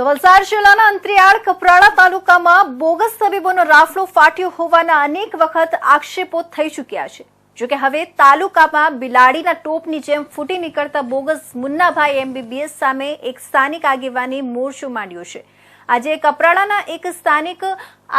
તો વલસાડ જિલ્લાના અંતરિયાળ કપરાડા તાલુકામાં બોગસ તબીબોનો રાફડો ફાટ્યો હોવાના અનેક વખત આક્ષેપો થઈ ચૂક્યા છે. જોકે હવે તાલુકામાં બિલાડીના ટોપની જેમ ફૂટી નીકળતા બોગસ મુન્નાભાઈ એમબીબીએસ સામે એક સ્થાનિક આગેવાની મોરચો માંડ્યો છે. આજે કપરાડાના એક સ્થાનિક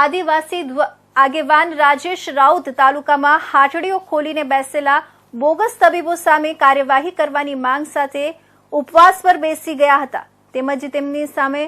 આદિવાસી દ્વ- આગેવાન રાજેશ રાઉત તાલુકામાં હાટડીઓ ખોલીને બેસેલા બોગસ તબીબો સામે કાર્યવાહી કરવાની માંગ સાથે ઉપવાસ પર બેસી ગયા હતા. તેમજ તેમની સામે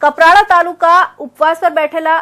કપરાળા તાલુકા ઉપવાસ પર બેઠેલા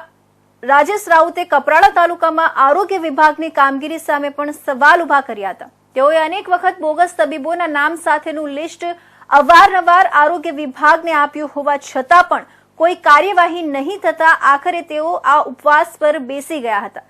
રાજેશ રાઉતે કપરાડા તાલુકામાં આરોગ્ય વિભાગની કામગીરી સામે પણ સવાલ ઊભા કર્યા હતા. તેઓએ અનેક વખત બોગસ તબીબોના નામ સાથેનું લિસ્ટ અવારનવાર આરોગ્ય વિભાગને આપ્યું હોવા છતાં પણ કોઈ કાર્યવાહી નહીં થતા આખરે તેઓ આ ઉપવાસ પર બેસી ગયા હતા.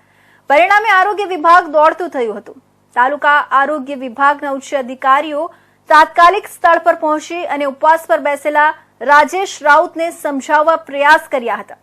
પરિણામે આરોગ્ય વિભાગ દોડતું થયું હતું. તાલુકા આરોગ્ય વિભાગના ઉચ્ચ અધિકારીઓ તાત્કાલિક સ્થળ પર પહોંચી અને ઉપવાસ પર બેસેલા રાજેશ રાઉતને સમજાવવા પ્રયાસ કર્યા હતા.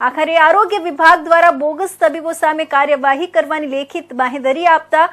આખરે આરોગ્ય વિભાગ દ્વારા બોગસ તબીબો સામે કાર્યવાહી કરવાની લેખિત બાંહેધરી આપતા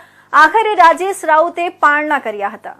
આખરે રાજેશ રાઉતે પાળના કર્યા હતા.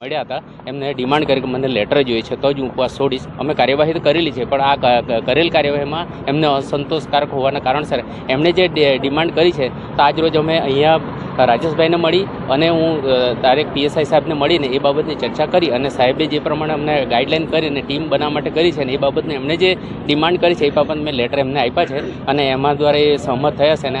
મળ્યા હતા. એમને ડિમાન્ડ કરી કે મને લેટર જોઈએ છે, તો જ હું ઉપવાસ છોડીશ. અમે કાર્યવાહી તો કરેલી છે, પણ આ કરેલ કાર્યવાહીમાં એમને અસંતોષકારક હોવાના કારણસર એમણે જે ડિમાન્ડ કરી છે, તો આજ રોજ અમે અહીંયા રાજેશભાઈને મળી અને હું ડાયરેક્ટ પીએસઆઈ સાહેબને મળીને એ બાબતની ચર્ચા કરી અને સાહેબે જે પ્રમાણે અમને ગાઈડલાઈન કરીને ટીમ બનાવવા માટે કરી છે ને એ બાબતને એમણે જે ડિમાન્ડ કરી છે એ બાબત મેં લેટર એમને આપ્યા છે અને એમાં દ્વારા એ સહમત થયા છે અને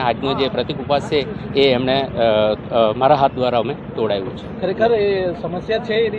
આજનો જે પ્રતિક ઉપવાસ છે એ એમણે મારા હાથ દ્વારા અમે તોડાવ્યું છે. ખરેખર એ સમસ્યા છે એ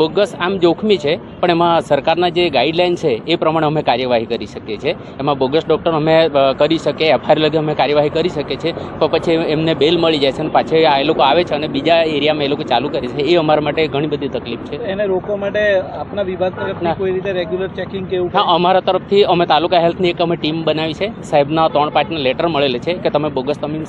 બોગસ આમ જોખમી છે પણ એમાં સરકારના જે ગાઈડલાઇન છે એ પ્રમાણે અમે કાર્યવાહી કરી શકીએ છીએ. એમાં બોગસ ડૉક્ટર અમે કરી શકીએ એફઆઈઆર લગી અમે કાર્યવાહી કરી શકીએ છીએ પણ પછી એમને બેલ મળી જાય છે અને પાછળ આ એ લોકો આવે છે અને બીજા એરિયામાં એ લોકો ચાલુ કરે છે એ અમારા માટે ઘણી બધી તકલીફ છે. એને રોકવા માટે આપના વિભાગ તરફથી. કોઈ રીતે રેગ્યુલર ચેકિંગ કે એવું હા અમારા તરફથી અમે તાલુકા હેલ્થની એક અમે ટીમ બનાવી છે સાહેબના ત્રણ પાર્ટના લેટર મળેલ છે કે તમે બોગસ તમીમ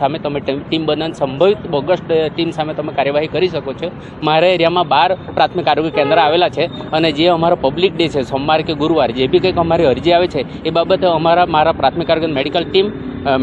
સામે તમે ટીમ બનાવીને સંભવિત બોગસ ટીમ સામે તમે કાર્યવાહી કરી શકો છો. મારા એરિયામાં બાર પ્રાથમિક આરોગ્ય કેન્દ્ર આવેલા છે અને જે અમારો પબ્લિક ડે છે, સોમવાર કે ગુરુવાર, જે બી કંઈક અમારી અરજી આવે છે, એ બાબતે અમારા, મારા પ્રાથમિક આરોગ્ય medical team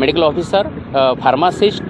medical officer pharmacist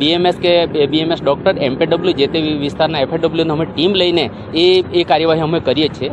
BMS કે બીએમએસ ડૉક્ટર એમપીડબ્લ્યુ જે તે વિસ્તારના એફએડબ્લ્યુની અમે ટીમ લઈને એ એ કાર્યવાહી અમે કરીએ છીએ.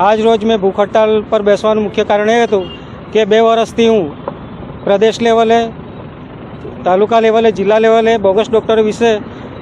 આજ રોજ મેં ભૂખ હડતાલ પર બેસવાનું મુખ્ય કારણ એ હતું કે બે વર્ષથી હું પ્રદેશ લેવલે, તાલુકા લેવલે, જિલ્લા લેવલે બોગસ ડૉક્ટરો વિશે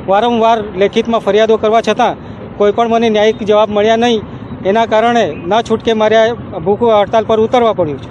વારંવાર લેખિતમાં ફરિયાદો કરવા છતાં કોઈ પણ મને ન્યાયિક જવાબ મળ્યા નહીં એના કારણે ન છૂટકે મારે ભૂખ હડતાલ પર ઉતરવા પડ્યું છે.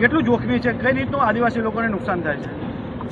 કેટલું જોખમી છે? કઈ રીતનું આદિવાસી લોકોને નુકસાન થાય છે?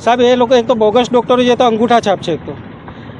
સાહેબ એ લોકો એક તો બોગસ ડૉક્ટરો જે તો અંગૂઠા છાપ છે એક તો.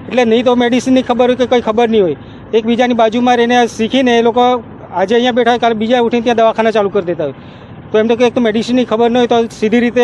એટલે નહીં તો મેડિસિનની ખબર હોય કે કંઈ ખબર નહીં હોય. એકબીજાની બાજુમાં રહીને શીખીને એ લોકો આજે અહીંયા બેઠા હોય કાલે બીજા ઉઠીને ત્યાં દવાખાના ચાલુ કરી દેતા હોય. તો એમ તો કે એક તો મેડિસિનની ખબર ન હોય તો સીધી રીતે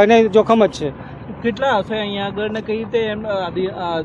અને જોખમ જ છે. કેટલા હશે અહીંયા આગળ ને કઈ રીતે એમ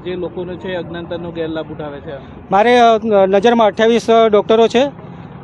જે લોકોનો છે અજ્ઞાનતાનો ગેરલાભ ઉઠાવે છે મારે નજરમાં અઠ્યાવીસ ડૉક્ટરો છે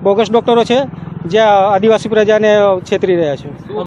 બોગસ ડૉક્ટરો છે જે આદિવાસી પ્રજાને છેતરી રહ્યા છે.